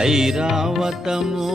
ఐరావతము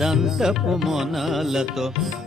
దంతపు మొనలతో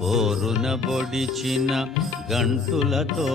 ఓరున బొడిచిన గంటులతో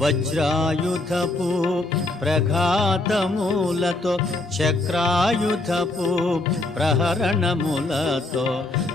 వజ్రాయుధపు ప్రఘాతములతో చక్రాయుధపు ప్రహరణములతో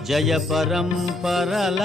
జయ పరంపరల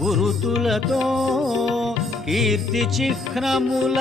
గురుతులతో కీర్తి చిహ్నముల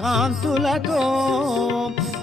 కాంతులతో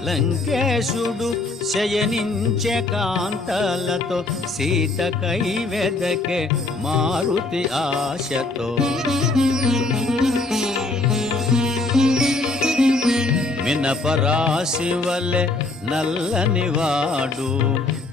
లంకేశుడు శయనించే కాంతలతో సీత కైవెదకే మారుతి ఆశతో. మినపరాశి వలె నల్లనివాడు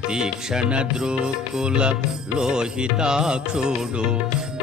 తీక్షణ దృక్కుల లోహితాక్షుడు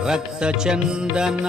రక్తచందన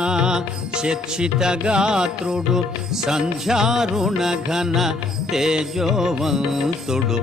చర్చిత గాత్రుడు సంధ్యారుణ ఘన తేజోవంతుడు.